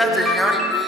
that's a Johnny